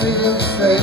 feel the same.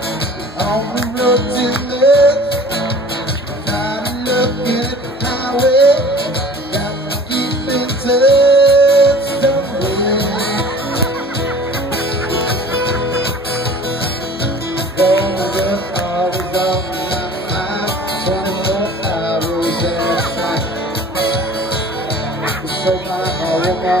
I'm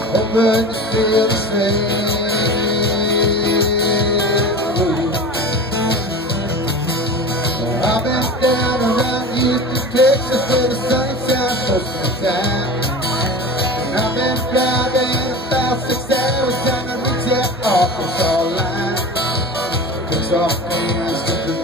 hoping you feel the same. I've been down around Houston, Texas, where the sun shines most of the time. And I've been driving about six hours trying to reach that Arkansas line. Took off hands to the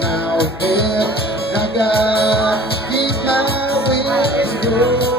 ahead. And I got to keep my wheels rolling.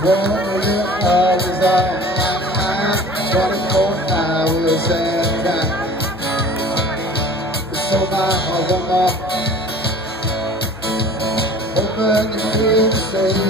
Little hours on my 24 hours at a time. So my heart hoping you feel the same.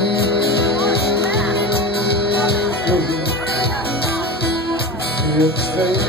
Feel the same.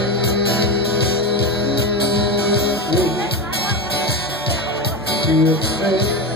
Feel the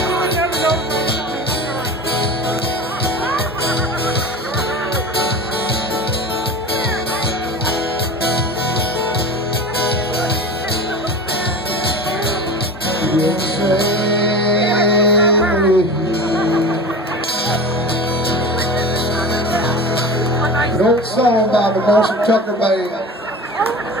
An old song by the Marshall Tucker Band.